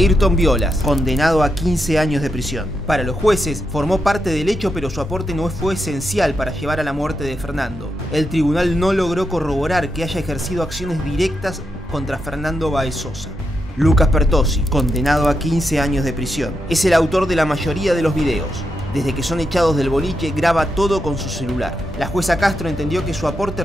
Ayrton Violas, condenado a 15 años de prisión. Para los jueces, formó parte del hecho pero su aporte no fue esencial para llevar a la muerte de Fernando. El tribunal no logró corroborar que haya ejercido acciones directas contra Fernando Baezosa. Lucas Pertosi, condenado a 15 años de prisión, es el autor de la mayoría de los videos. Desde que son echados del boliche, graba todo con su celular. La jueza Castro entendió que su aporte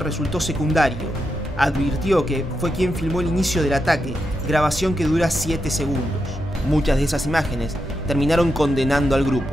resultó secundario, advirtió que fue quien filmó el inicio del ataque, grabación que dura 7 segundos. Muchas de esas imágenes terminaron condenando al grupo.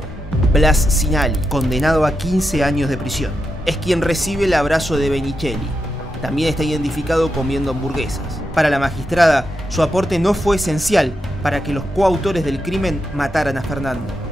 Blas Sinali, condenado a 15 años de prisión, es quien recibe el abrazo de Benicelli. También está identificado comiendo hamburguesas. Para la magistrada, su aporte no fue esencial para que los coautores del crimen mataran a Fernando.